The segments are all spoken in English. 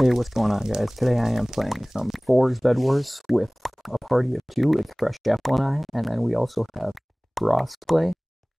Hey, what's going on, guys? Today I am playing some Fours Bed Wars with a party of two. It's Fresh Chapel and I, and then we also have Ross play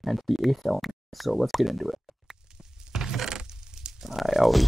and the Eighth Element. So let's get into it. I always,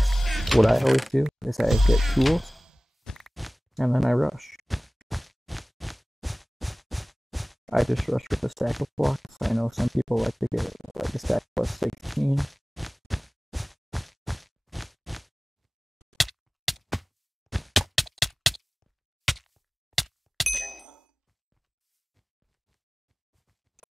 what I always do is I get tools, and then I rush. I just rush with a stack of blocks. I know some people like to get like a stack plus 16.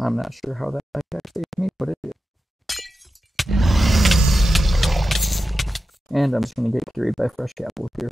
I'm not sure how that that saved me, but it did. And I'm just gonna get carried by fresh apple here.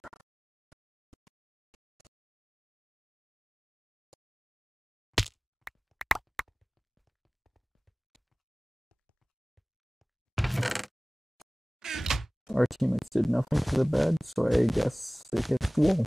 Our teammates did nothing to the bed, so I guess they get wool.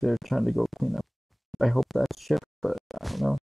They're trying to go clean up. I hope that's shipped, but don't know.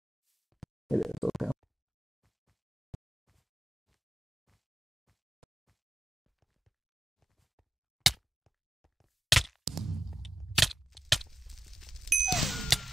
It is okay.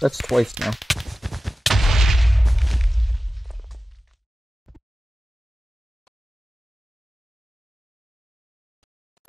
That's twice now.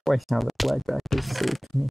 Twice now the flag back is saved me.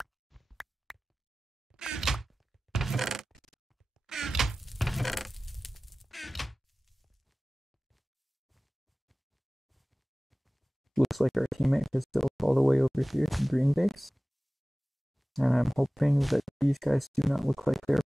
Looks like our teammate has built all the way over here to green base. And I'm hoping that these guys do not look like they're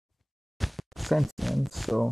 sentient, so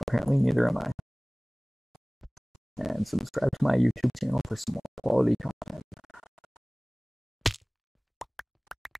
apparently neither am I. And subscribe to my YouTube channel for some more quality content.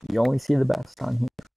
You only see the best on here.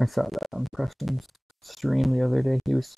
I saw that on Preston's stream the other day. He was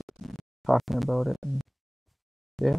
talking about it, and yeah.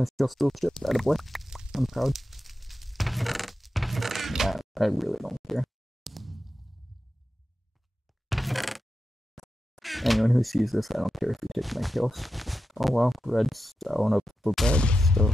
I still still chip that a boy. I'm proud. Yeah, I really don't care. Anyone who sees this, I don't care if you take my kills. Oh well, red's down up for bed, so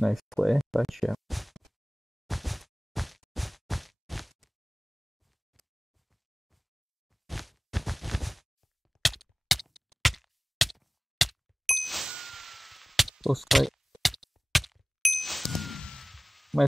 nice play by Chip.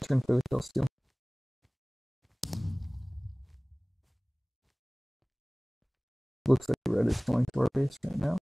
Turn for the kill steal. Looks like red is going to our base right now.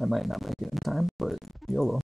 I might not make it in time, but YOLO.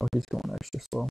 Oh, he's going extra slow.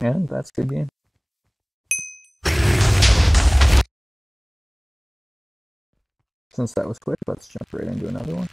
And that's good game. Since that was quick, let's jump right into another one.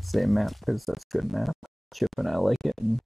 Same map, because that's good map. Chip and I like it, and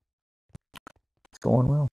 it's going well.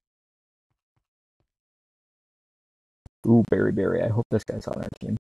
Ooh, Berry Berry. I hope this guy's on our team.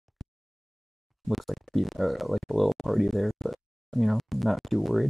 Looks like be uh, like a little party there, but you know, not too worried.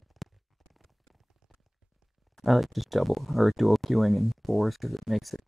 I like just double or dual queuing in fours because it makes it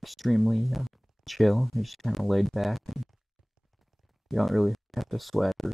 extremely uh, chill. You're just kind of laid back and you don't really have to sweat or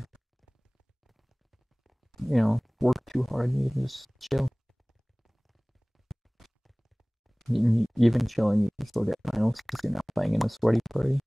you know work too hard. You can just chill. Even chilling, you can still get finals because you're not playing in a sweaty party.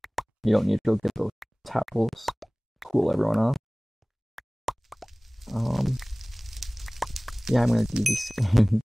You don't need to go get those gapples, cool everyone off. Um, yeah, I'm gonna do the same.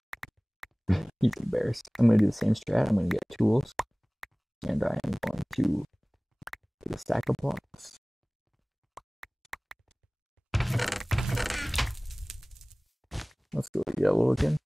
He's embarrassed. I'm gonna do the same strat. I'm gonna get tools, and I am going to get a stack of blocks. Let's go yellow again.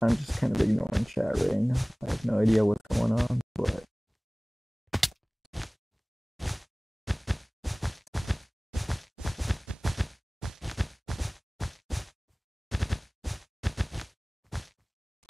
I'm just kind of ignoring chat right now. I have no idea what's going on, but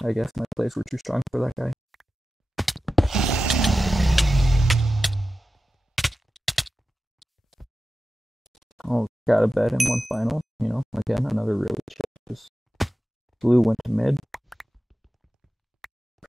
I guess my plays were too strong for that guy. Oh, got a bet in one final. You know, again, another really chip. Just blue went to mid.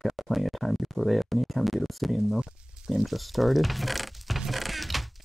Got plenty of time before they have any time to get obsidian milk. Game just started.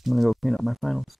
I'm gonna go clean up my finals.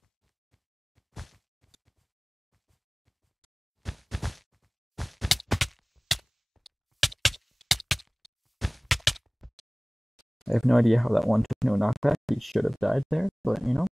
I have no idea how that one took no knockback. He should have died there, but you know,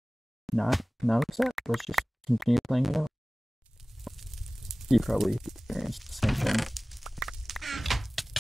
not not upset. Let's just continue playing it out. He probably experienced the same thing.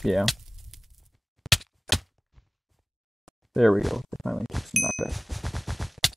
Yeah. There we go. They finally took some knockback.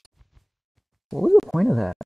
What was the point of that?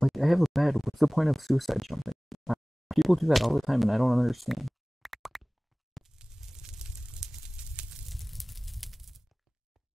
Like, I have a bed. What's the point of suicide jumping? People do that all the time, and I don't understand.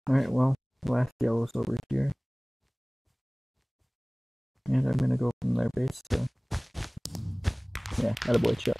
Alright, well, last yellow's over here. And I'm gonna go from their base to... Yeah, boy shot.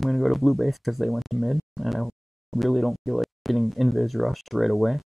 I'm gonna go to blue base because they went to mid, and I really don't feel like getting invis rushed right away.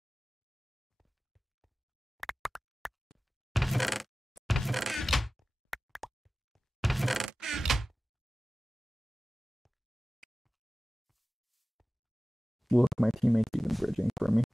Look, my teammate's even bridging for me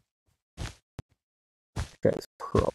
guy's pro.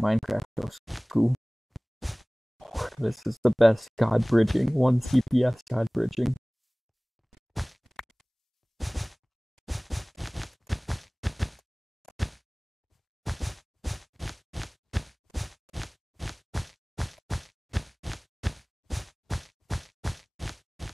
Minecraft goes. Oh, this is the best god bridging. One CPS god bridging.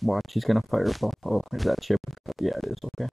Watch, he's gonna fireball. Oh, is that chip? Yeah, it is. Okay.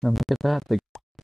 And look at that, the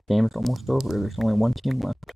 game is almost over. There's only one team left.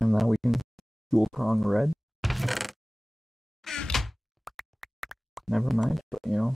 And now we can dual prong red. Never mind, but you know.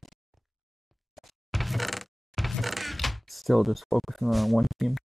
Still just focusing on one team.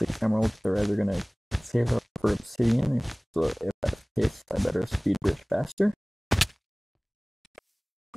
Six emeralds, they're either gonna save up for obsidian, so if that's the case, I better speed bridge faster.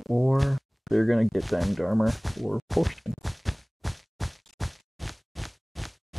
Or they're gonna get diamond armor or potions.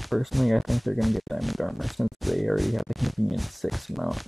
Personally, I think they're gonna get diamond armor since they already have a convenient six amount.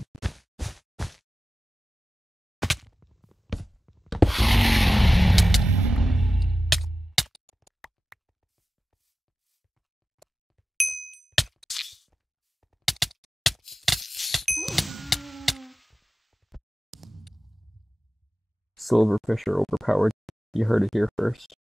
Silverfish are overpowered. You heard it here first.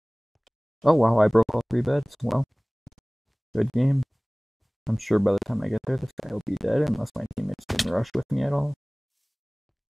Oh wow, I broke all three beds. Well, good game. I'm sure by the time I get there, this guy will be dead unless my teammates didn't rush with me at all.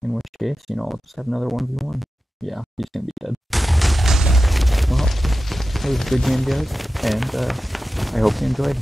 In which case, you know, I'll just have another 1v1. Yeah, he's gonna be dead. Well, that was a good game, guys, and uh, I hope you enjoyed.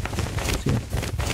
See you.